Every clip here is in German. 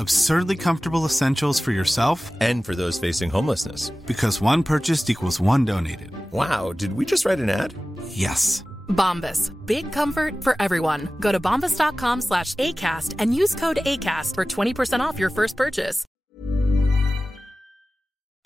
Absurdly comfortable essentials for yourself And for those facing homelessness. because one purchased equals one donated. Wow, did we just write an ad? Yes. Bombas. Big comfort for everyone. Go to bombas.com slash ACAST and use code ACAST for 20% off your first purchase.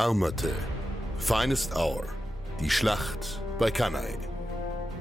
Armate. Finest Hour. Die Schlacht bei Cannae.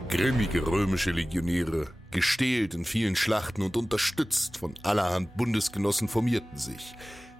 Grimmige römische Legionäre, gestählt in vielen Schlachten und unterstützt von allerhand Bundesgenossen formierten sich.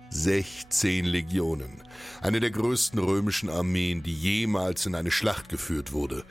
16 Legionen, eine der größten römischen Armeen, die jemals in eine Schlacht geführt wurde.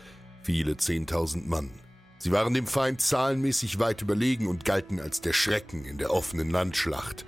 Viele 10.000 Mann. Sie waren dem Feind zahlenmäßig weit überlegen und galten als der Schrecken in der offenen Landschlacht.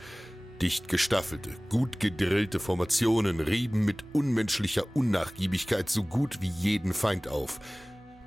Dicht gestaffelte, gut gedrillte Formationen rieben mit unmenschlicher Unnachgiebigkeit so gut wie jeden Feind auf.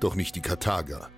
Doch nicht die Karthager.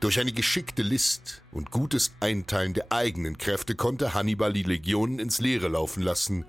Durch eine geschickte List und gutes Einteilen der eigenen Kräfte konnte Hannibal die Legionen ins Leere laufen lassen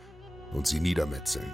und sie niedermetzeln.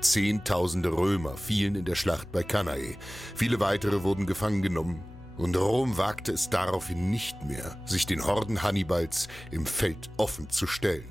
Zehntausende Römer fielen in der Schlacht bei Cannae, viele weitere wurden gefangen genommen, und Rom wagte es daraufhin nicht mehr, sich den Horden Hannibals im Feld offen zu stellen.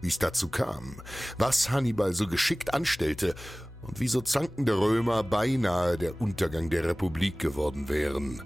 Wie es dazu kam, was Hannibal so geschickt anstellte und wieso zankende Römer beinahe der Untergang der Republik geworden wären.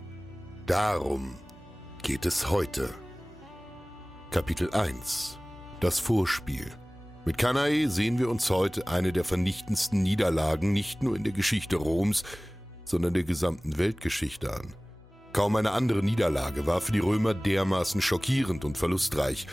Darum geht es heute. Kapitel 1 Das Vorspiel Mit Cannae sehen wir uns heute eine der vernichtendsten Niederlagen nicht nur in der Geschichte Roms, sondern der gesamten Weltgeschichte an. Kaum eine andere Niederlage war für die Römer dermaßen schockierend und verlustreich.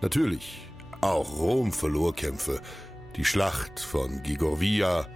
Natürlich, auch Rom verlor Kämpfe. Die Schlacht von Gigorvia,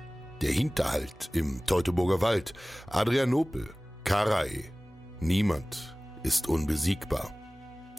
der Hinterhalt im Teutoburger Wald, Adrianopel, Karrhä. Niemand ist unbesiegbar.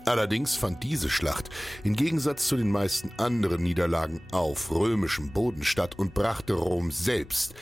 Allerdings fand diese Schlacht im Gegensatz zu den meisten anderen Niederlagen auf römischem Boden statt und brachte Rom selbst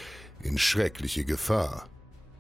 in schreckliche Gefahr.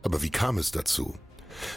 Aber wie kam es dazu?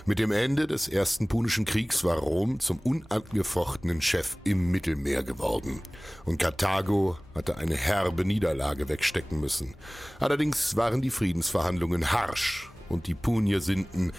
Mit dem Ende des Ersten Punischen Kriegs war Rom zum unangefochtenen Chef im Mittelmeer geworden. Und Karthago hatte eine herbe Niederlage wegstecken müssen. Allerdings waren die Friedensverhandlungen harsch und die Punier sinnten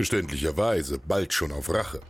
verständlicherweise bald schon auf Rache.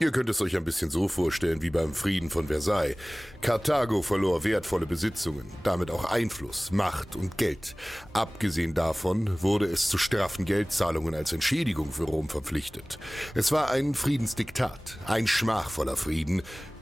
Ihr könnt es euch ein bisschen so vorstellen wie beim Frieden von Versailles. Karthago verlor wertvolle Besitzungen, damit auch Einfluss, Macht und Geld. Abgesehen davon wurde es zu straffen Geldzahlungen als Entschädigung für Rom verpflichtet. Es war ein Friedensdiktat, ein schmachvoller Frieden,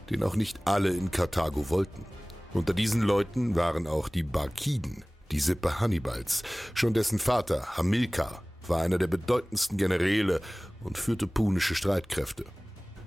den auch nicht alle in Karthago wollten. Unter diesen Leuten waren auch die Barkiden, die Sippe Hannibals, schon dessen Vater Hamilkar war einer der bedeutendsten Generäle und führte punische Streitkräfte.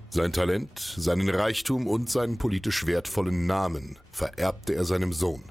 Sein Talent, seinen Reichtum und seinen politisch wertvollen Namen vererbte er seinem Sohn.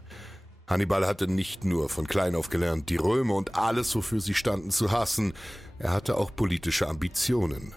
Hannibal hatte nicht nur von klein auf gelernt, die Römer und alles, wofür sie standen, zu hassen, er hatte auch politische Ambitionen.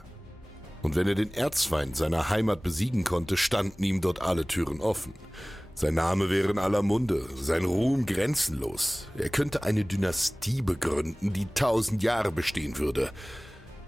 Und wenn er den Erzfeind seiner Heimat besiegen konnte, standen ihm dort alle Türen offen. Sein Name wäre in aller Munde, sein Ruhm grenzenlos. Er könnte eine Dynastie begründen, die tausend Jahre bestehen würde.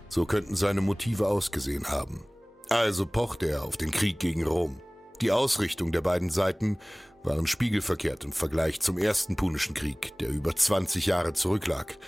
So könnten seine Motive ausgesehen haben. Also pochte er auf den Krieg gegen Rom. Die Ausrichtung der beiden Seiten waren spiegelverkehrt im Vergleich zum ersten Punischen Krieg, der über 20 Jahre zurücklag.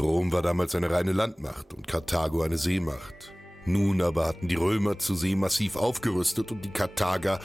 Rom war damals eine reine Landmacht und Karthago eine Seemacht. Nun aber hatten die Römer zu See massiv aufgerüstet und die Karthager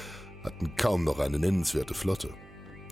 hatten kaum noch eine nennenswerte Flotte.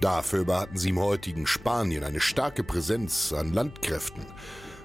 Dafür aber hatten sie im heutigen Spanien eine starke Präsenz an Landkräften.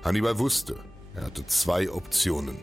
Hannibal wusste, er hatte zwei Optionen.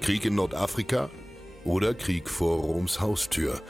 Krieg in Nordafrika oder Krieg vor Roms Haustür.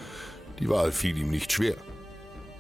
Die Wahl fiel ihm nicht schwer.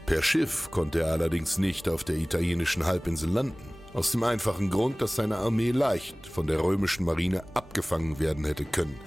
Per Schiff konnte er allerdings nicht auf der italienischen Halbinsel landen. Aus dem einfachen Grund, dass seine Armee leicht von der römischen Marine abgefangen werden hätte können.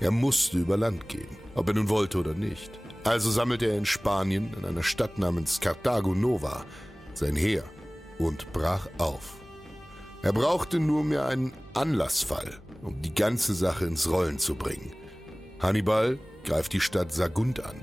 Er musste über Land gehen, ob er nun wollte oder nicht. Also sammelte er in Spanien, in einer Stadt namens Carthago Nova, sein Heer und brach auf. Er brauchte nur mehr einen Anlassfall, um die ganze Sache ins Rollen zu bringen. Hannibal greift die Stadt Sagunt an.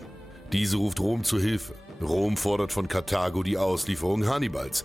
Diese ruft Rom zu Hilfe. Rom fordert von Karthago die Auslieferung Hannibals.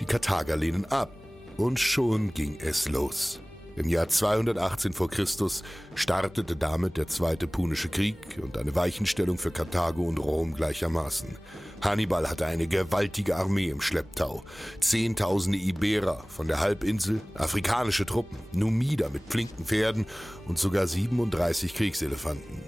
Die Karthager lehnen ab. Und schon ging es los. Im Jahr 218 vor Christus startete damit der Zweite Punische Krieg und eine Weichenstellung für Karthago und Rom gleichermaßen. Hannibal hatte eine gewaltige Armee im Schlepptau. Zehntausende Iberer von der Halbinsel, afrikanische Truppen, Numider mit flinken Pferden und sogar 37 Kriegselefanten.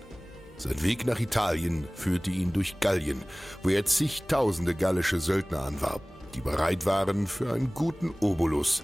Sein Weg nach Italien führte ihn durch Gallien, wo er zigtausende gallische Söldner anwarb, die bereit waren, für einen guten Obolus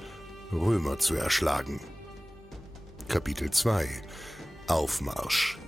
Römer zu erschlagen. Kapitel 2 Aufmarsch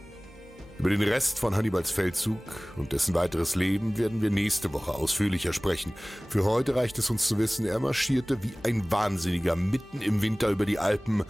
über den Rest von Hannibals Feldzug und dessen weiteres Leben werden wir nächste Woche ausführlicher sprechen. Für heute reicht es uns zu wissen, er marschierte wie ein Wahnsinniger mitten im Winter über die Alpen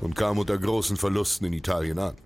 und kam unter großen Verlusten in Italien an.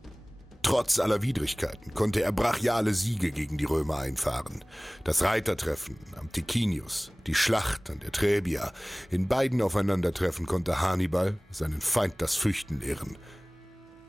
Trotz aller Widrigkeiten konnte er brachiale Siege gegen die Römer einfahren. Das Reitertreffen am Ticinius, die Schlacht an der Trebia, in beiden Aufeinandertreffen konnte Hannibal seinen Feind das Fürchten lehren.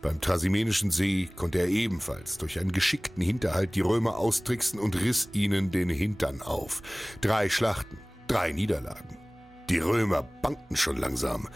Beim Trasimenischen See konnte er ebenfalls durch einen geschickten Hinterhalt die Römer austricksen und riss ihnen den Hintern auf. Drei Schlachten, drei Niederlagen. Die Römer bangten schon langsam.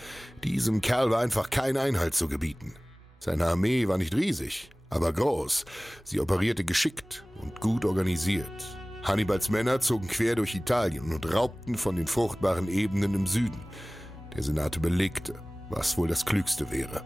Diesem Kerl war einfach kein Einhalt zu gebieten. Seine Armee war nicht riesig, aber groß. Sie operierte geschickt und gut organisiert. Hannibals Männer zogen quer durch Italien und raubten von den fruchtbaren Ebenen im Süden. Der Senat überlegte, was wohl das Klügste wäre.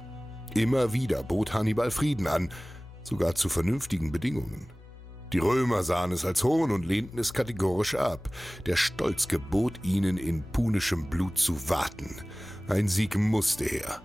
Immer wieder bot Hannibal Frieden an, sogar zu vernünftigen Bedingungen. Die Römer sahen es als Hohn und lehnten es kategorisch ab. Der Stolz gebot ihnen, in punischem Blut zu warten. Ein Sieg musste her.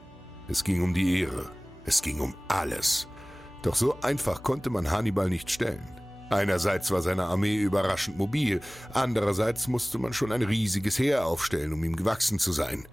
Es ging um die Ehre. Es ging um alles. Doch so einfach konnte man Hannibal nicht stellen. Einerseits war seine Armee überraschend mobil, andererseits musste man schon ein riesiges Heer aufstellen, um ihm gewachsen zu sein.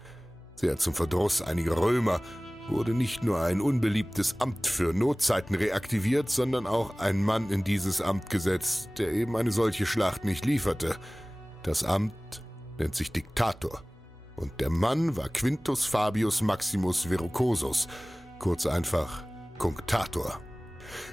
Sehr zum Verdruss einiger Römer wurde nicht nur ein unbeliebtes Amt für Notzeiten reaktiviert, sondern auch ein Mann in dieses Amt gesetzt, der eben eine solche Schlacht nicht lieferte. Das Amt nennt sich Diktator. Und der Mann war Quintus Fabius Maximus Verrucosus, kurz einfach Kunctator.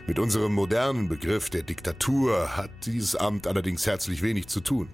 Mit unserem modernen Begriff der Diktatur hat dieses Amt allerdings herzlich wenig zu tun.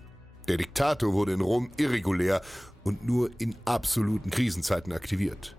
Der Diktator wurde in Rom irregulär und nur in absoluten Krisenzeiten aktiviert.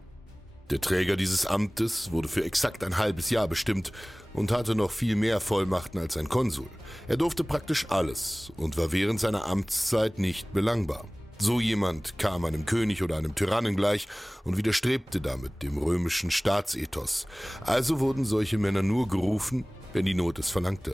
Der Träger dieses Amtes wurde für exakt ein halbes Jahr bestimmt und hatte noch viel mehr Vollmachten als ein Konsul. Er durfte praktisch alles und war während seiner Amtszeit nicht belangbar. So jemand kam einem König oder einem Tyrannen gleich und widerstrebte damit dem römischen Staatsethos. Also wurden solche Männer nur gerufen, wenn die Not es verlangte.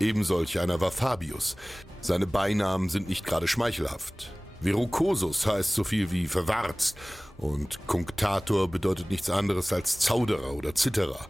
Ebensolch einer war Fabius. Seine Beinamen sind nicht gerade schmeichelhaft. Verucosus heißt so viel wie verwarzt und Kunctator bedeutet nichts anderes als Zauderer oder Zitterer.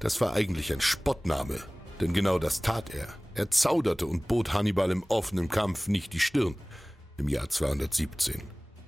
Das war eigentlich ein Spottname, denn genau das tat er. Er zauderte und bot Hannibal im offenen Kampf nicht die Stirn im Jahr 217.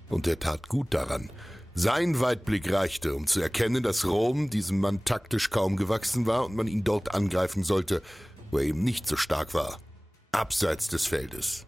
Und er tat gut daran. Sein Weitblick reichte, um zu erkennen, dass Rom diesem Mann taktisch kaum gewachsen war und man ihn dort angreifen sollte, wo er eben nicht so stark war. Abseits des Feldes.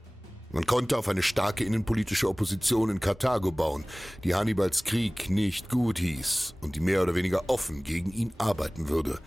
Man konnte auf eine starke innenpolitische Opposition in Karthago bauen, die Hannibals Krieg nicht gut hieß und die mehr oder weniger offen gegen ihn arbeiten würde.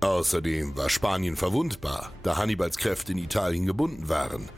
Außerdem war Spanien verwundbar, da Hannibals Kräfte in Italien gebunden waren.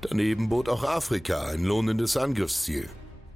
Daneben bot auch Afrika ein lohnendes Angriffsziel.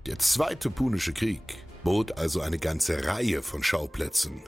Der Zweite Punische Krieg bot also eine ganze Reihe von Schauplätzen.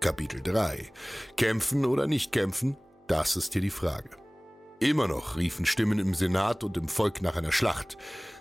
Kapitel 3 Kämpfen oder nicht kämpfen, das ist hier die Frage. Immer noch riefen Stimmen im Senat und im Volk nach einer Schlacht.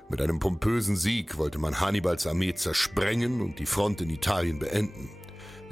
Mit einem pompösen Sieg wollte man Hannibals Armee zersprengen und die Front in Italien beenden.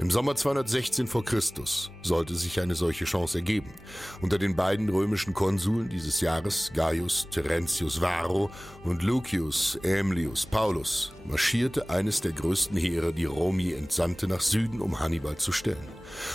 Im Sommer 216 vor Christus sollte sich eine solche Chance ergeben. Unter den beiden römischen Konsuln dieses Jahres, Gaius Terentius Varro und Lucius Aemilius Paulus, marschierte eines der größten Heere, die Rom je entsandte, nach Süden, um Hannibal zu stellen.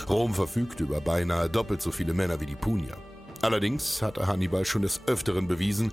Rom verfügte über beinahe doppelt so viele Männer wie die Punier. Allerdings hatte Hannibal schon des Öfteren bewiesen,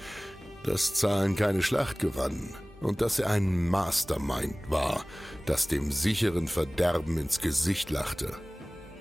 dass Zahlen keine Schlacht gewannen und dass er ein Mastermind war, das dem sicheren Verderben ins Gesicht lachte.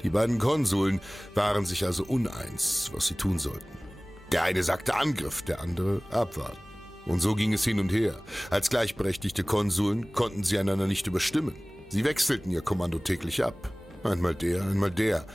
Die beiden Konsuln waren sich also uneins, was sie tun sollten. Der eine sagte Angriff, der andere Abwarten. Und so ging es hin und her. Als gleichberechtigte Konsuln konnten sie einander nicht überstimmen. Sie wechselten ihr Kommando täglich ab. Einmal der, einmal der.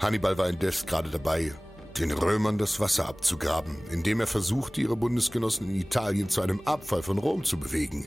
Hannibal war indes gerade dabei, den Römern das Wasser abzugraben, indem er versuchte, ihre Bundesgenossen in Italien zu einem Abfall von Rom zu bewegen.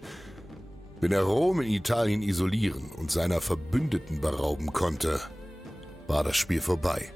Wenn er Rom in Italien isolieren und seiner Verbündeten berauben konnte, war das Spiel vorbei.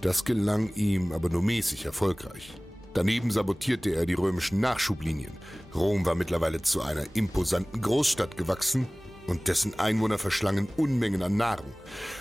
Das gelang ihm aber nur mäßig erfolgreich. Daneben sabotierte er die römischen Nachschublinien. Rom war mittlerweile zu einer imposanten Großstadt gewachsen und dessen Einwohner verschlangen Unmengen an Nahrung.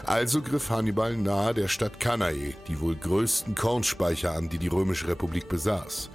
Also griff Hannibal nahe der Stadt Cannae die wohl größten Kornspeicher an, die die römische Republik besaß.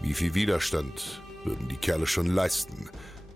Wie viel Widerstand würden die Kerle schon leisten,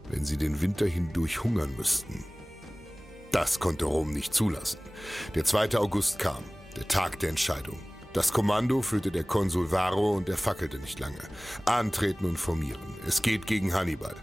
wenn sie den Winter hindurch hungern müssten? Das konnte Rom nicht zulassen. Der 2. August kam, der Tag der Entscheidung. Das Kommando führte der Konsul Varro und er fackelte nicht lange. Antreten und formieren. Es geht gegen Hannibal.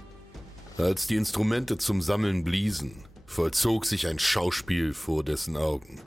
Als die Instrumente zum Sammeln bliesen, vollzog sich ein Schauspiel vor dessen Augen.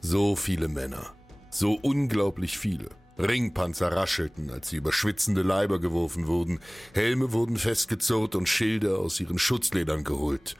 So viele Männer, so unglaublich viele. Ringpanzer raschelten, als sie über schwitzende Leiber geworfen wurden, Helme wurden festgezurrt und Schilde aus ihren Schutzledern geholt.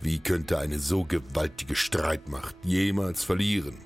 Wie könnte eine so gewaltige Streitmacht jemals verlieren?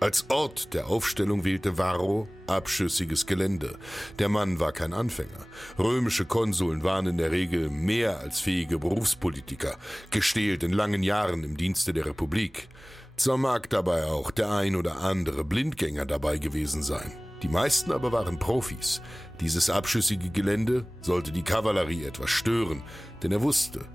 Als Ort der Aufstellung wählte Varro abschüssiges Gelände. Der Mann war kein Anfänger. Römische Konsuln waren in der Regel mehr als fähige Berufspolitiker, gestählt in langen Jahren im Dienste der Republik. Zwar mag dabei auch der ein oder andere Blindgänger dabei gewesen sein. Die meisten aber waren Profis. Dieses abschüssige Gelände sollte die Kavallerie etwas stören, denn er wusste,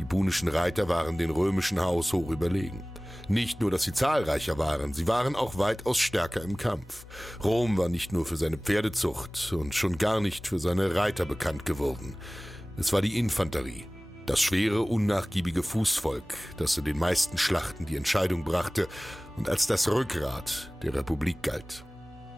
die punischen Reiter waren den römischen Haus hoch überlegen. Nicht nur, dass sie zahlreicher waren, sie waren auch weitaus stärker im Kampf. Rom war nicht nur für seine Pferdezucht und schon gar nicht für seine Reiter bekannt geworden. Es war die Infanterie, das schwere, unnachgiebige Fußvolk, das in den meisten Schlachten die Entscheidung brachte und als das Rückgrat der Republik galt.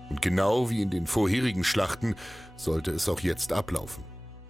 Und genau wie in den vorherigen Schlachten sollte es auch jetzt ablaufen.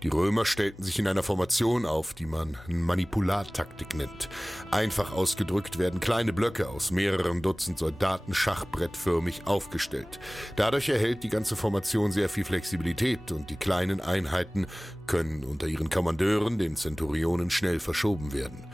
Die Römer stellten sich in einer Formation auf, die man Manipulartaktik nennt. Einfach ausgedrückt werden kleine Blöcke aus mehreren Dutzend Soldaten schachbrettförmig aufgestellt. Dadurch erhält die ganze Formation sehr viel Flexibilität und die kleinen Einheiten können unter ihren Kommandeuren, den Zenturionen, schnell verschoben werden.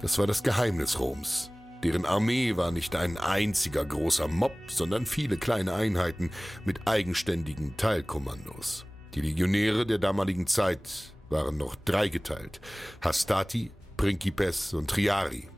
Das war das Geheimnis Roms. Deren Armee war nicht ein einziger großer Mob, sondern viele kleine Einheiten mit eigenständigen Teilkommandos. Die Legionäre der damaligen Zeit waren noch dreigeteilt. Hastati, Principes und Triari.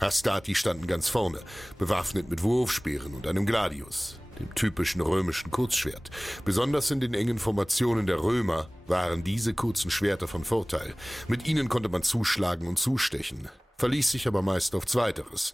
Hastati standen ganz vorne, bewaffnet mit Wurfspeeren und einem Gladius, dem typischen römischen Kurzschwert. Besonders in den engen Formationen der Römer waren diese kurzen Schwerter von Vorteil. Mit ihnen konnte man zuschlagen und zustechen, verließ sich aber meist auf Zweiteres,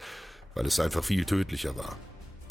weil es einfach viel tödlicher war.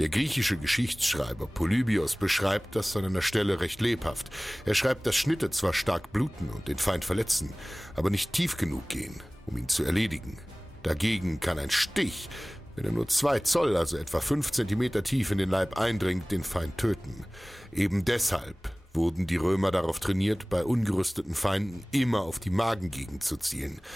Der griechische Geschichtsschreiber Polybios beschreibt das an einer Stelle recht lebhaft. Er schreibt, dass Schnitte zwar stark bluten und den Feind verletzen, aber nicht tief genug gehen, um ihn zu erledigen. Dagegen kann ein Stich, wenn er nur zwei Zoll, also etwa fünf Zentimeter tief in den Leib eindringt, den Feind töten. Eben deshalb wurden die Römer darauf trainiert, bei ungerüsteten Feinden immer auf die Magengegend zu zielen,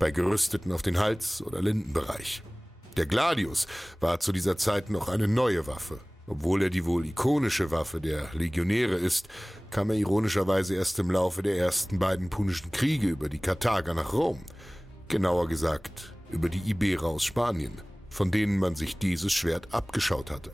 bei gerüsteten auf den Hals- oder Lindenbereich. Der Gladius war zu dieser Zeit noch eine neue Waffe. Obwohl er die wohl ikonische Waffe der Legionäre ist, kam er ironischerweise erst im Laufe der ersten beiden punischen Kriege über die Karthager nach Rom. Genauer gesagt, über die Iberer aus Spanien, von denen man sich dieses Schwert abgeschaut hatte.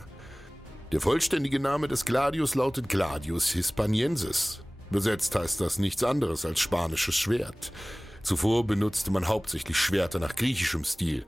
Der vollständige Name des Gladius lautet Gladius Hispaniensis. Besetzt heißt das nichts anderes als spanisches Schwert. Zuvor benutzte man hauptsächlich Schwerter nach griechischem Stil,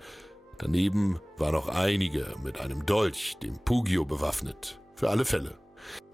Daneben waren noch einige mit einem Dolch, dem Pugio, bewaffnet. Für alle Fälle.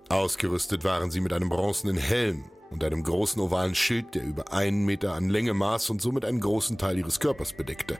Ausgerüstet waren sie mit einem bronzenen Helm und einem großen ovalen Schild, der über einen Meter an Länge maß und somit einen großen Teil ihres Körpers bedeckte.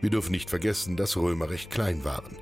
Wir dürfen nicht vergessen, dass Römer recht klein waren.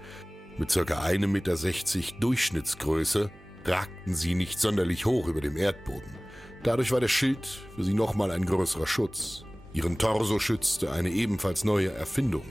Mit circa 1,60 Meter Durchschnittsgröße ragten sie nicht sonderlich hoch über dem Erdboden. Dadurch war der Schild für sie nochmal ein größerer Schutz. Ihren Torso schützte eine ebenfalls neue Erfindung,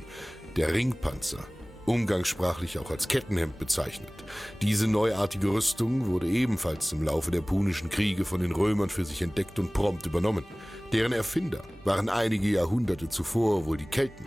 der Ringpanzer. umgangssprachlich auch als Kettenhemd bezeichnet. Diese neuartige Rüstung wurde ebenfalls im Laufe der Punischen Kriege von den Römern für sich entdeckt und prompt übernommen. Deren Erfinder waren einige Jahrhunderte zuvor wohl die Kelten.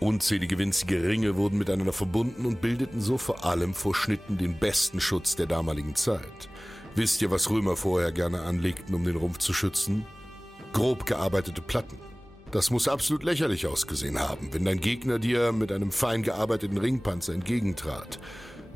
Unzählige winzige Ringe wurden miteinander verbunden und bildeten so vor allem vor Schnitten den besten Schutz der damaligen Zeit. Wisst ihr, was Römer vorher gerne anlegten, um den Rumpf zu schützen? Grob gearbeitete Platten. Das muss absolut lächerlich ausgesehen haben, wenn dein Gegner dir mit einem fein gearbeiteten Ringpanzer entgegentrat.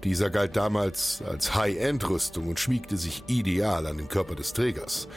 Dieser galt damals als High-End-Rüstung und schmiegte sich ideal an den Körper des Trägers.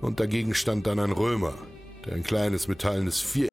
Und dagegen stand dann ein Römer, der ein kleines metallenes Vier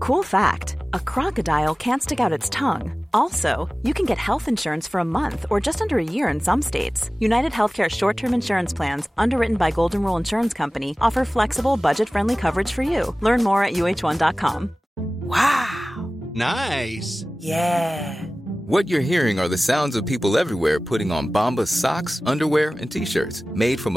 Cool fact a crocodile can't stick out its tongue. Also, you can get health insurance for a month or just under a year in some states. United Healthcare short term insurance plans, underwritten by Golden Rule Insurance Company, offer flexible, budget friendly coverage for you. Learn more at uh1.com. Wow! Nice! Yeah! What you're hearing are the sounds of people everywhere putting on Bombas socks, underwear, and t shirts made from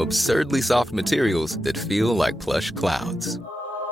absurdly soft materials that feel like plush clouds.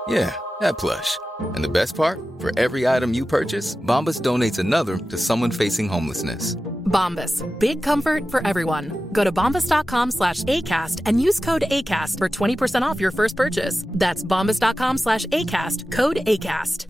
Yeah, that plush. And the best part? For every item you purchase, Bombas donates another to someone facing homelessness. Bombas. Big comfort for everyone. Go to bombas.com slash ACAST and use code ACAST for 20% off your first purchase. That's bombas.com slash ACAST. Code ACAST.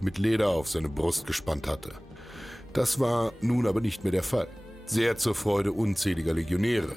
mit Leder auf seine Brust gespannt hatte. Das war nun aber nicht mehr der Fall. Sehr zur Freude unzähliger Legionäre.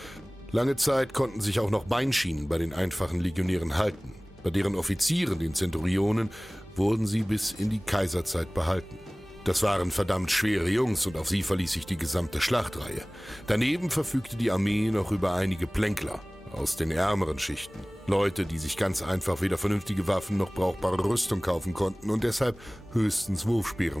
Lange Zeit konnten sich auch noch Beinschienen bei den einfachen Legionären halten. Bei deren Offizieren, den Zenturionen, wurden sie bis in die Kaiserzeit behalten. Das waren verdammt schwere Jungs und auf sie verließ sich die gesamte Schlachtreihe. Daneben verfügte die Armee noch über einige Plänkler aus den ärmeren Schichten. Leute, die sich ganz einfach weder vernünftige Waffen noch brauchbare Rüstung kaufen konnten und deshalb höchstens Wurfspeere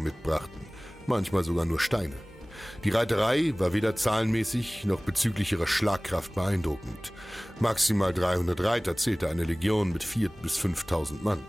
mitbrachten, manchmal sogar nur Steine. Die Reiterei war weder zahlenmäßig noch bezüglich ihrer Schlagkraft beeindruckend. Maximal 300 Reiter zählte eine Legion mit 4.000 bis 5.000 Mann.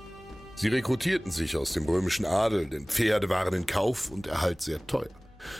Sie rekrutierten sich aus dem römischen Adel, denn Pferde waren in Kauf und Erhalt sehr teuer.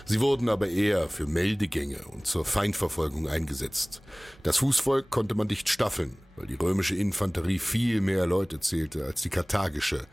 Sie wurden aber eher für Meldegänge und zur Feindverfolgung eingesetzt. Das Fußvolk konnte man dicht staffeln, weil die römische Infanterie viel mehr Leute zählte als die karthagische.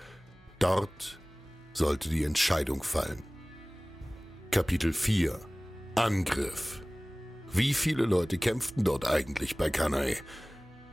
Dort sollte die Entscheidung fallen. Kapitel 4 Angriff Wie viele Leute kämpften dort eigentlich bei Cannae?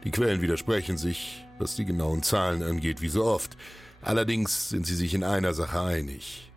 Die Quellen widersprechen sich, was die genauen Zahlen angeht, wie so oft. Allerdings sind sie sich in einer Sache einig.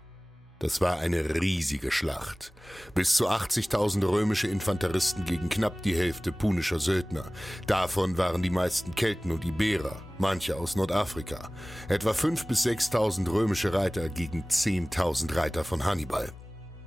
Das war eine riesige Schlacht. Bis zu 80.000 römische Infanteristen gegen knapp die Hälfte punischer Söldner. Davon waren die meisten Kelten und Iberer, manche aus Nordafrika. Etwa 5.000 bis 6.000 römische Reiter gegen 10.000 Reiter von Hannibal.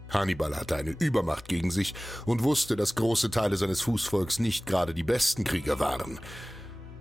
Hannibal hatte eine Übermacht gegen sich und wusste, dass große Teile seines Fußvolks nicht gerade die besten Krieger waren.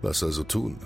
Was also tun?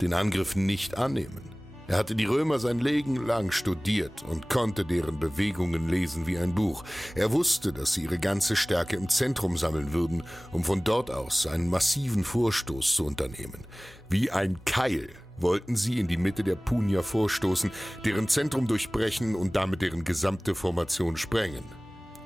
Den Angriff nicht annehmen. Er hatte die Römer sein Leben lang studiert und konnte deren Bewegungen lesen wie ein Buch. Er wusste, dass sie ihre ganze Stärke im Zentrum sammeln würden, um von dort aus einen massiven Vorstoß zu unternehmen. Wie ein Keil wollten sie in die Mitte der Punier vorstoßen, deren Zentrum durchbrechen und damit deren gesamte Formation sprengen.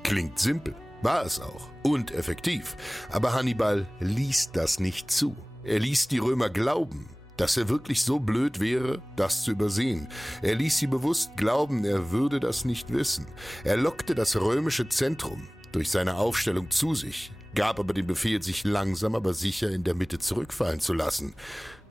Klingt simpel, war es auch, und effektiv, aber Hannibal ließ das nicht zu. Er ließ die Römer glauben, dass er wirklich so blöd wäre, das zu übersehen. Er ließ sie bewusst glauben, er würde das nicht wissen. Er lockte das römische Zentrum durch seine Aufstellung zu sich, gab aber den Befehl, sich langsam aber sicher in der Mitte zurückfallen zu lassen.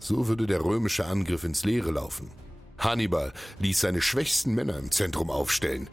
So würde der römische Angriff ins Leere laufen. Hannibal ließ seine schwächsten Männer im Zentrum aufstellen,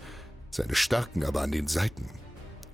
seine starken aber an den Seiten.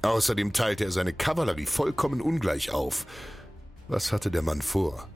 Außerdem teilte er seine Kavallerie vollkommen ungleich auf. Was hatte der Mann vor?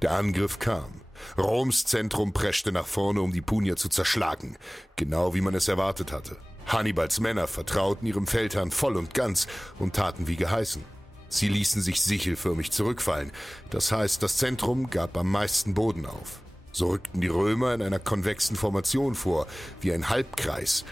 Der Angriff kam. Roms Zentrum preschte nach vorne, um die Punier zu zerschlagen, genau wie man es erwartet hatte. Hannibals Männer vertrauten ihrem Feldherrn voll und ganz und taten wie geheißen. Sie ließen sich sichelförmig zurückfallen. Das heißt, das Zentrum gab am meisten Boden auf. So rückten die Römer in einer konvexen Formation vor, wie ein Halbkreis,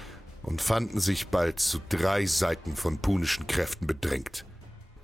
und fanden sich bald zu drei Seiten von punischen Kräften bedrängt.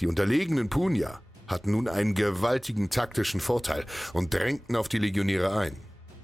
Die unterlegenen Punier hatten nun einen gewaltigen taktischen Vorteil und drängten auf die Legionäre ein.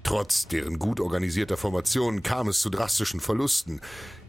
Trotz deren gut organisierter Formation kam es zu drastischen Verlusten.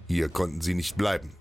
Hier konnten sie nicht bleiben.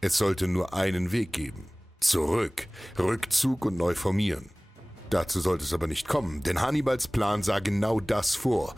Es sollte nur einen Weg geben. Zurück, Rückzug und neu formieren. Dazu sollte es aber nicht kommen, denn Hannibals Plan sah genau das vor.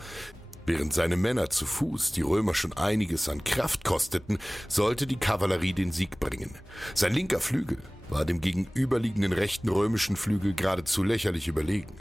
Während seine Männer zu Fuß die Römer schon einiges an Kraft kosteten, sollte die Kavallerie den Sieg bringen. Sein linker Flügel war dem gegenüberliegenden rechten römischen Flügel geradezu lächerlich überlegen.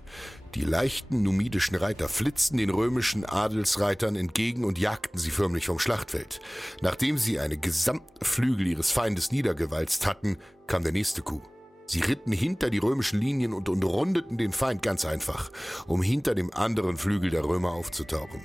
Die leichten numidischen Reiter flitzten den römischen Adelsreitern entgegen und jagten sie förmlich vom Schlachtfeld. Nachdem sie eine gesamte Flügel ihres Feindes niedergewalzt hatten, kam der nächste Coup. Sie ritten hinter die römischen Linien und umrundeten den Feind ganz einfach, um hinter dem anderen Flügel der Römer aufzutauchen.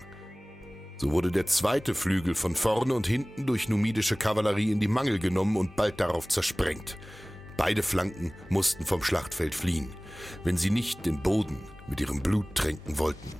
So wurde der zweite Flügel von vorne und hinten durch numidische Kavallerie in die Mangel genommen und bald darauf zersprengt. Beide Flanken mussten vom Schlachtfeld fliehen, wenn sie nicht den Boden mit ihrem Blut tränken wollten.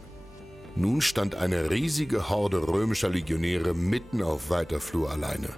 Nun stand eine riesige Horde römischer Legionäre mitten auf weiter Flur alleine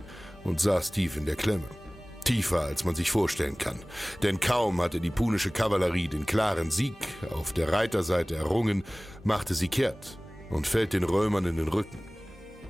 und saß tief in der Klemme. Tiefer, als man sich vorstellen kann. Denn kaum hatte die punische Kavallerie den klaren Sieg auf der Reiterseite errungen, machte sie kehrt und fällt den Römern in den Rücken.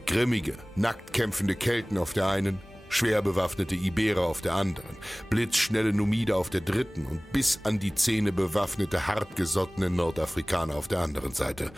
Grimmige, nackt kämpfende Kelten auf der einen, schwer bewaffnete Iberer auf der anderen, blitzschnelle Numide auf der dritten und bis an die Zähne bewaffnete, hartgesottene Nordafrikaner auf der anderen Seite.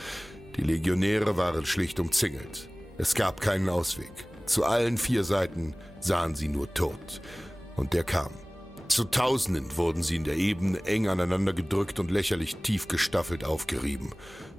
Die Legionäre waren schlicht umzingelt. Es gab keinen Ausweg. Zu allen vier Seiten sahen sie nur Tod. Und der kam. Zu Tausenden wurden sie in der Ebene eng aneinander gedrückt und lächerlich tief gestaffelt aufgerieben.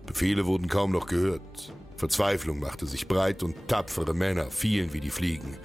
Befehle wurden kaum noch gehört. Verzweiflung machte sich breit und tapfere Männer fielen wie die Fliegen.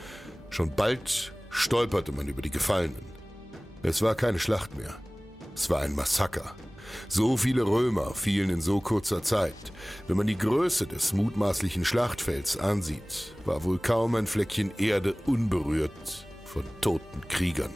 Schon bald stolperte man über die Gefallenen. Es war keine Schlacht mehr. Es war ein Massaker. So viele Römer fielen in so kurzer Zeit. Wenn man die Größe des mutmaßlichen Schlachtfelds ansieht, war wohl kaum ein Fleckchen Erde unberührt von toten Kriegern.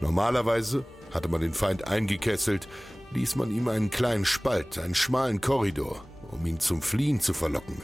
Normalerweise hatte man den Feind eingekesselt, ließ man ihm einen kleinen Spalt, einen schmalen Korridor, um ihn zum Fliehen zu verlocken.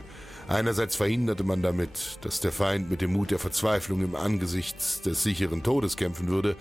Einerseits verhinderte man damit, dass der Feind mit dem Mut der Verzweiflung im Angesicht des sicheren Todes kämpfen würde,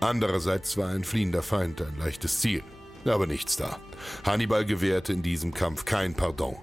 andererseits war ein fliehender Feind ein leichtes Ziel. Aber nichts da. Hannibal gewährte in diesem Kampf kein Pardon.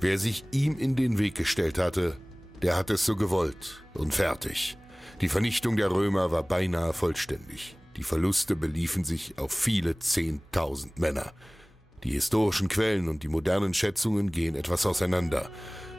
Wer sich ihm in den Weg gestellt hatte, der hat es so gewollt und fertig. Die Vernichtung der Römer war beinahe vollständig. Die Verluste beliefen sich auf viele Zehntausend Männer. Die historischen Quellen und die modernen Schätzungen gehen etwas auseinander.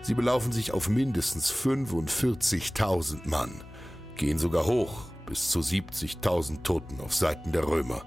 Sie belaufen sich auf mindestens 45.000 Mann, gehen sogar hoch bis zu 70.000 Toten auf Seiten der Römer.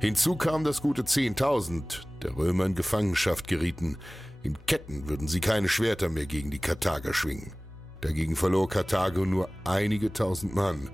Hinzu kam das gute 10.000 der Römer in Gefangenschaft gerieten. In Ketten würden sie keine Schwerter mehr gegen die Karthager schwingen. Dagegen verlor Karthago nur einige tausend Mann,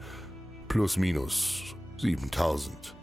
plus minus 7000.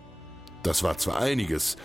Das war zwar einiges,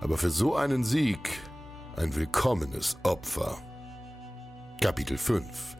aber für so einen Sieg ein willkommenes Opfer. Kapitel 5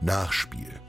Nachspiel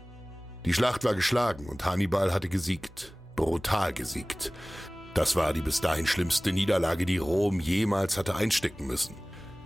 Die Schlacht war geschlagen und Hannibal hatte gesiegt, brutal gesiegt. Das war die bis dahin schlimmste Niederlage, die Rom jemals hatte einstecken müssen.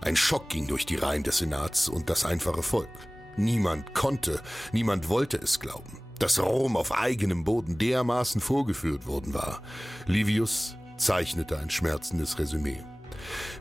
Ein Schock ging durch die Reihen des Senats und das einfache Volk. Niemand konnte, niemand wollte es glauben, dass Rom auf eigenem Boden dermaßen vorgeführt worden war. Livius zeichnete ein schmerzendes Resümee.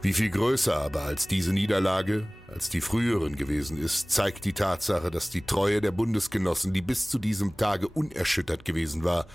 Wie viel größer aber als diese Niederlage, als die früheren gewesen ist, zeigt die Tatsache, dass die Treue der Bundesgenossen, die bis zu diesem Tage unerschüttert gewesen war,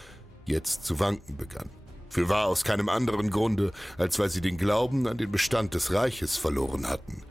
jetzt zu wanken begann. Für wahr aus keinem anderen Grunde, als weil sie den Glauben an den Bestand des Reiches verloren hatten.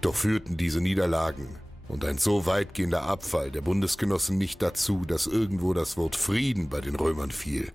Doch führten diese Niederlagen und ein so weitgehender Abfall der Bundesgenossen nicht dazu, dass irgendwo das Wort Frieden bei den Römern fiel,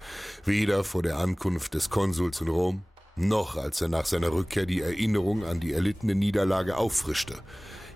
weder vor der Ankunft des Konsuls in Rom, noch als er nach seiner Rückkehr die Erinnerung an die erlittene Niederlage auffrischte.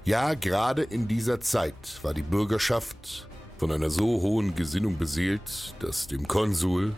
Ja, gerade in dieser Zeit war die Bürgerschaft von einer so hohen Gesinnung beseelt, dass dem Konsul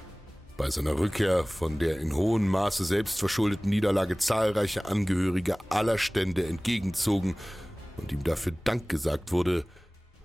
bei seiner Rückkehr von der in hohem Maße selbstverschuldeten Niederlage zahlreiche Angehörige aller Stände entgegenzogen und ihm dafür Dank gesagt wurde,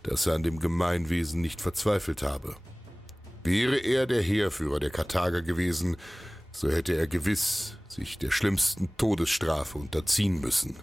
dass er an dem Gemeinwesen nicht verzweifelt habe. Wäre er der Heerführer der Karthager gewesen, so hätte er gewiss sich der schlimmsten Todesstrafe unterziehen müssen.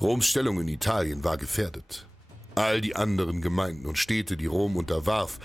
Roms Stellung in Italien war gefährdet. All die anderen Gemeinden und Städte, die Rom unterwarf,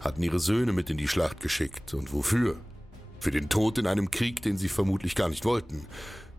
hatten ihre Söhne mit in die Schlacht geschickt. Und wofür? Für den Tod in einem Krieg, den sie vermutlich gar nicht wollten.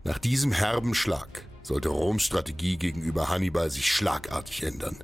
Nach diesem herben Schlag sollte Roms Strategie gegenüber Hannibal sich schlagartig ändern.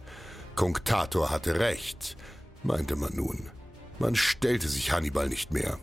Cunctator hatte recht, meinte man nun. Man stellte sich Hannibal nicht mehr.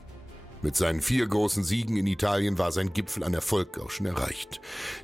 Mit seinen vier großen Siegen in Italien war sein Gipfel an Erfolg auch schon erreicht.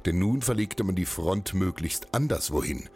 Denn nun verlegte man die Front möglichst anderswohin.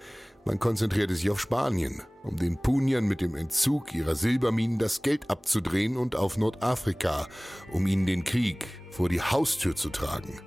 Man konzentrierte sich auf Spanien, um den Puniern mit dem Entzug ihrer Silberminen das Geld abzudrehen und auf Nordafrika, um ihnen den Krieg vor die Haustür zu tragen.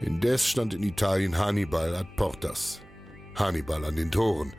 Indes stand in Italien Hannibal ad portas, Hannibal an den Toren,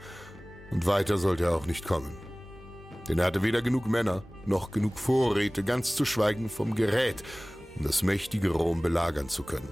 und weiter sollte er auch nicht kommen. Denn er hatte weder genug Männer noch genug Vorräte, ganz zu schweigen vom Gerät, um das mächtige Rom belagern zu können.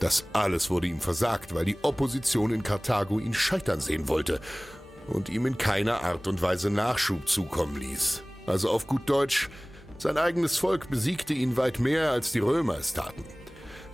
Das alles wurde ihm versagt, weil die Opposition in Karthago ihn scheitern sehen wollte und ihm in keiner Art und Weise Nachschub zukommen ließ. Also auf gut Deutsch, sein eigenes Volk besiegte ihn weit mehr, als die Römer es taten.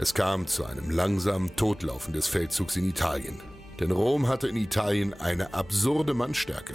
Es kam zu einem langsamen Todlaufen des Feldzugs in Italien. Denn Rom hatte in Italien eine absurde Mannstärke.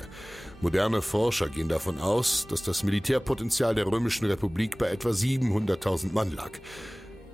Moderne Forscher gehen davon aus, dass das Militärpotenzial der Römischen Republik bei etwa 700.000 Mann lag.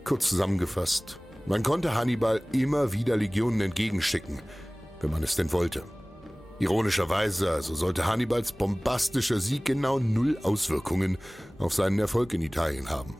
Kurz zusammengefasst, man konnte Hannibal immer wieder Legionen entgegenschicken, wenn man es denn wollte. Ironischerweise also sollte Hannibals bombastischer Sieg genau null Auswirkungen auf seinen Erfolg in Italien haben.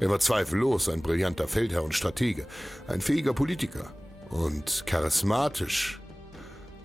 Er war zweifellos ein brillanter Feldherr und Stratege, ein fähiger Politiker und charismatisch.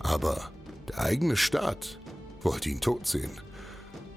Aber der eigene Staat wollte ihn tot sehen.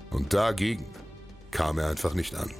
Und dagegen kam er einfach nicht an.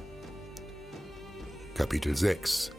Kapitel 6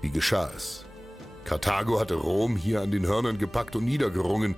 Wie geschah es? Karthago hatte Rom hier an den Hörnern gepackt und niedergerungen.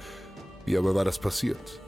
Wie aber war das passiert?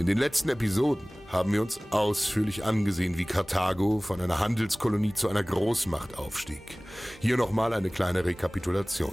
In den letzten Episoden haben wir uns ausführlich angesehen, wie Karthago von einer Handelskolonie zu einer Großmacht aufstieg. Hier nochmal eine kleine Rekapitulation.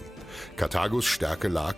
Karthagos Stärke lag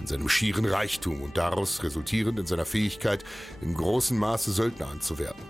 in seinem schieren Reichtum und daraus resultierend in seiner Fähigkeit, in großem Maße Söldner anzuwerben.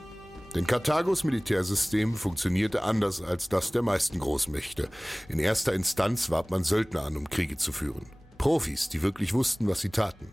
Denn Karthagos Militärsystem funktionierte anders als das der meisten Großmächte. In erster Instanz warb man Söldner an, um Kriege zu führen. Profis, die wirklich wussten, was sie taten.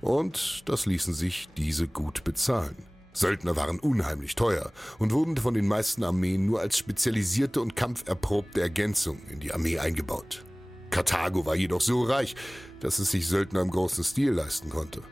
Und das ließen sich diese gut bezahlen. Söldner waren unheimlich teuer und wurden von den meisten Armeen nur als spezialisierte und kampferprobte Ergänzung in die Armee eingebaut. Karthago war jedoch so reich, dass es sich Söldner im großen Stil leisten konnte.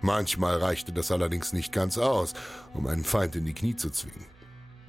Manchmal reichte das allerdings nicht ganz aus, um einen Feind in die Knie zu zwingen.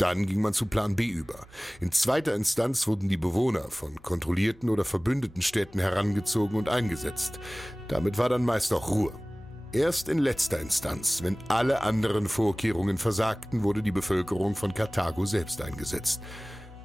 Dann ging man zu Plan B über. In zweiter Instanz wurden die Bewohner von kontrollierten oder verbündeten Städten herangezogen und eingesetzt. Damit war dann meist auch Ruhe. Erst in letzter Instanz, wenn alle anderen Vorkehrungen versagten, wurde die Bevölkerung von Karthago selbst eingesetzt.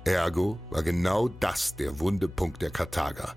Ergo war genau das der wunde Punkt der Karthager.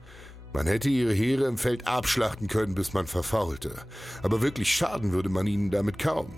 Man hätte ihre Heere im Feld abschlachten können, bis man verfaulte. Aber wirklich schaden würde man ihnen damit kaum.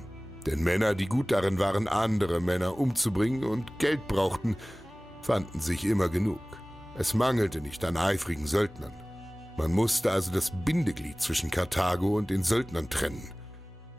Denn Männer, die gut darin waren, andere Männer umzubringen und Geld brauchten, fanden sich immer genug. Es mangelte nicht an eifrigen Söldnern. Man musste also das Bindeglied zwischen Karthago und den Söldnern trennen.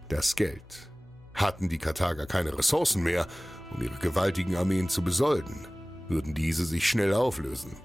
Das Geld. Hatten die Karthager keine Ressourcen mehr, um ihre gewaltigen Armeen zu besolden, würden diese sich schnell auflösen.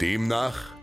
Demnach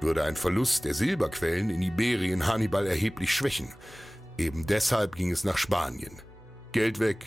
würde ein Verlust der Silberquellen in Iberien Hannibal erheblich schwächen. Eben deshalb ging es nach Spanien. Geld weg,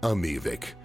Armee weg.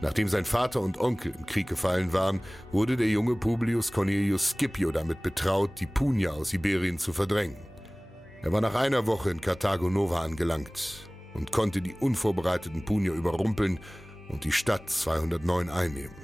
Nachdem sein Vater und Onkel im Krieg gefallen waren, wurde der junge Publius Cornelius Scipio damit betraut, die Punier aus Iberien zu verdrängen. Er war nach einer Woche in Karthago Nova angelangt und konnte die unvorbereiteten Punier überrumpeln und die Stadt 209 einnehmen.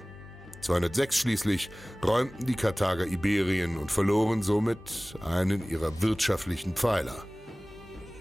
206 schließlich räumten die Karthager Iberien und verloren somit einen ihrer wirtschaftlichen Pfeiler.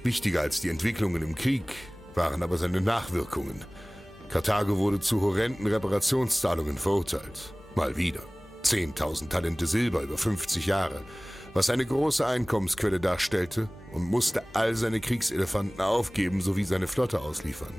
Wichtiger als die Entwicklungen im Krieg waren aber seine Nachwirkungen. Karthago wurde zu horrenden Reparationszahlungen verurteilt. Mal wieder. 10.000 Talente Silber über 50 Jahre, was eine große Einkommensquelle darstellte und musste all seine Kriegselefanten aufgeben sowie seine Flotte ausliefern.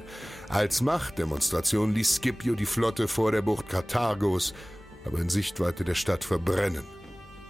Als Machtdemonstration ließ Scipio die Flotte vor der Bucht Karthagos, aber in Sichtweite der Stadt verbrennen.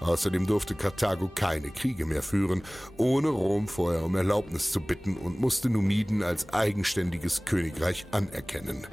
Außerdem durfte Karthago keine Kriege mehr führen, ohne Rom vorher um Erlaubnis zu bitten und musste Numiden als eigenständiges Königreich anerkennen.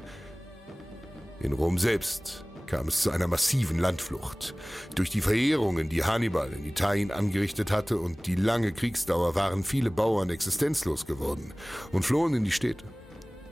In Rom selbst kam es zu einer massiven Landflucht. Durch die Verheerungen, die Hannibal in Italien angerichtet hatte und die lange Kriegsdauer waren viele Bauern existenzlos geworden und flohen in die Städte,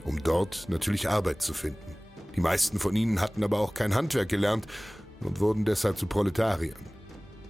um dort natürlich Arbeit zu finden. Die meisten von ihnen hatten aber auch kein Handwerk gelernt und wurden deshalb zu Proletariern.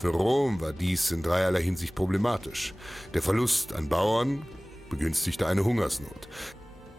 Für Rom war dies in dreierlei Hinsicht problematisch. Der Verlust an Bauern begünstigte eine Hungersnot.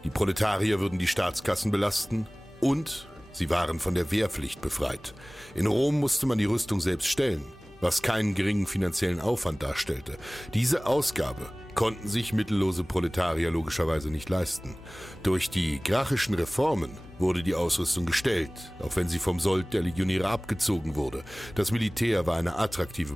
Die Proletarier würden die Staatskassen belasten und Sie waren von der Wehrpflicht befreit. In Rom musste man die Rüstung selbst stellen. was keinen geringen finanziellen Aufwand darstellte. Diese Ausgabe konnten sich mittellose Proletarier logischerweise nicht leisten. Durch die grachischen Reformen wurde die Ausrüstung gestellt, auch wenn sie vom Sold der Legionäre abgezogen wurde. Das Militär war eine attraktive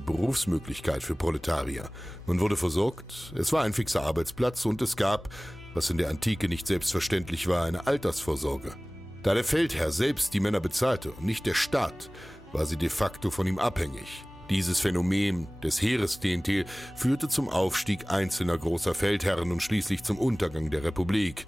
Berufsmöglichkeit für Proletarier. Man wurde versorgt, es war ein fixer Arbeitsplatz und es gab, was in der Antike nicht selbstverständlich war, eine Altersvorsorge. Da der Feldherr selbst die Männer bezahlte und nicht der Staat, war sie de facto von ihm abhängig. Dieses Phänomen des Heeresklientel führte zum Aufstieg einzelner großer Feldherren und schließlich zum Untergang der Republik.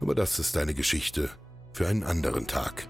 Aber das ist eine Geschichte für einen anderen Tag.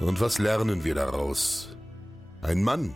Und was lernen wir daraus? Ein Mann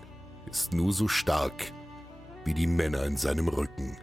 ist nur so stark wie die Männer in seinem Rücken.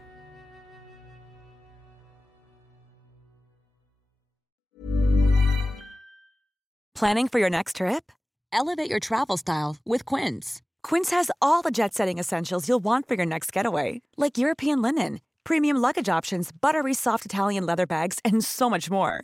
Planning for your next trip? Elevate your travel style with Quince. Quince has all the jet setting essentials you'll want for your next getaway, like European linen, premium luggage options, buttery soft Italian leather bags, and so much more.